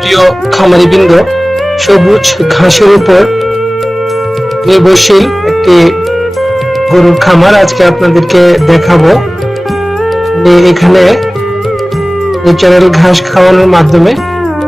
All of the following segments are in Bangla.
প্রিয় খামারি বৃন্দ, সবুজ ঘাসের উপর নির্ভরশীল একটি গরুর খামার আজকে আপনাদেরকে দেখাবো। এখানে ন্যাচারাল ঘাস খাওয়ানোর মাধ্যমে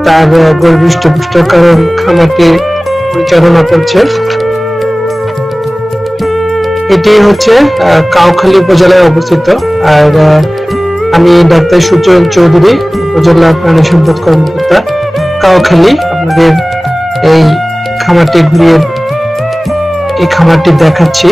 তার গর্বিষ্ট পুষ্টকারণ খামারটি পরিচালনা করছে। এটি হচ্ছে কাউখালী উপজেলায় অবস্থিত। আর আমি ডাক্তার সুচয়ন চৌধুরী, উপজেলা প্রাণী সম্পদ কর্মকর্তা। কাউখালী আপনাদের এই খামারটি ঘুরিয়ে এই খামারটি দেখাচ্ছি।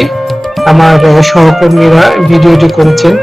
আমার সহকর্মীরা ভিডিওটি করেছেন।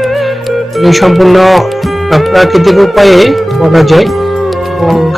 সম্পূর্ণ প্রাকৃতিক উপায়ে বলা যায়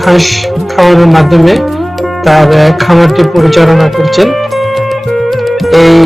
ঘাস খাওয়ানোর মাধ্যমে তার খামারটি পরিচালনা করছেন। এই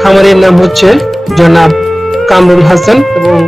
খামারের নাম হচ্ছে জনাব কামরুল হাসান এবং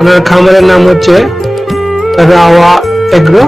ওনার খামারের নাম হচ্ছে রাওয়া এগ্রো।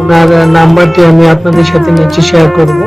ওনার নাম্বারটি আমি আপনাদের সাথে নিচে শেয়ার করব।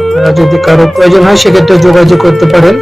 আপনারা যদি কারও প্রয়োজন হয় সেক্ষেত্রে যোগাযোগ করতে পারেন।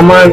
আমার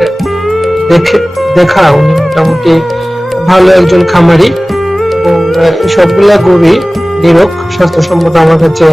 দেখে, দেখা, উনি মোটামুটি ভালো একজন খামারি এবং সবগুলা গরুই নিরোগ, স্বাস্থ্যসম্মত আমার কাছে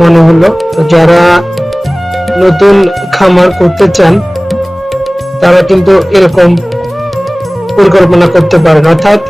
মনে হলো। যারা নতুন খামার করতে চান, তারা কিন্তু এরকম পরিকল্পনা করতে পারেন। অর্থাৎ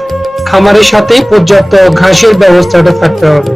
খামারের সাথে পর্যাপ্ত ঘাসের ব্যবস্থাটা থাকতে হবে।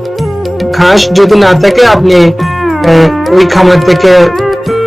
ঘাস যদি না থাকে, আপনি ওই খামার থেকে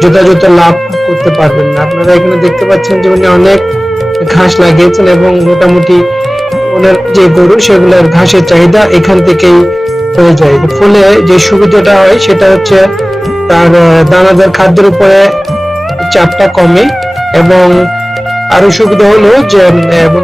যথাযথ লাভ করতে পারবেন না। আপনারা এখানে দেখতে পাচ্ছেন যে উনি অনেক ঘাস লাগিয়েছেন এবং মোটামুটি ওনার যে গরু, সেগুলোর ঘাসের চাহিদা এখান থেকেই হয়ে যায়। ফলে যে সুবিধাটা হয়, সেটা হচ্ছে তার দানাদার খাদ্যের উপরে চাপটা কমে এবং আরও সুবিধা হলো যে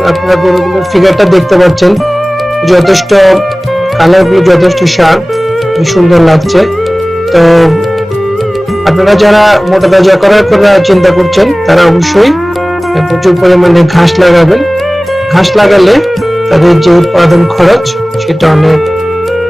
আপনারা গরুগুলোর ফিগারটা দেখতে পাচ্ছেন, যথেষ্ট কালারগুলো যথেষ্ট শার্প সুন্দর লাগছে। তো, আপনারা যারা মোটা তাজা করার কথা চিন্তা করছেন, তারা অবশ্যই প্রচুর পরিমাণে ঘাস লাগাবেন। ঘাস লাগালে তাদের যে উৎপাদন খরচ, সেটা অনেক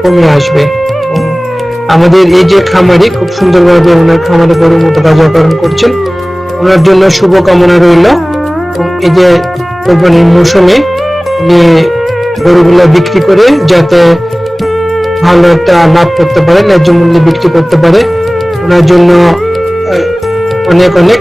কমে আসবে। আমাদের এই যে খামারি, খুব সুন্দরভাবে ওনার খামারে গরু মোটা তাজাকরণ করছেন। ওনার জন্য শুভকামনা রইল। এই যে কোরবানির মৌসুমে গরুগুলো বিক্রি করে যাতে ভালো একটা লাভ করতে পারে, ন্যায্য মূল্যে বিক্রি করতে পারে, ওনার জন্য অনেক অনেক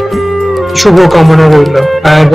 রইল। আর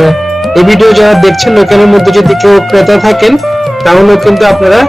এই ভিডিও যারা দেখছেন ওখানের মধ্যে যদি কেউ ক্রেতা থাকেন, তাহলেও কিন্তু আপনারা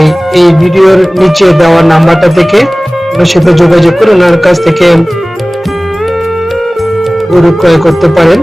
এই এই ভিডিওর নিচে দেওয়া নাম্বারটা থেকে ওনার সাথে যোগাযোগ করে ওনার কাছ থেকে গরু ক্রয় করতে পারেন।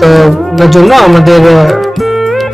তো জন্য আমাদের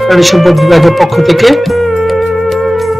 প্রাণী সম্পদ বিভাগের পক্ষ থেকে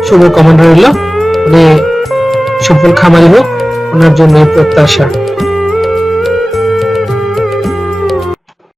শুভকামনা রইল। উনি সফল খামারি হোক, ওনার জন্য প্রত্যাশা।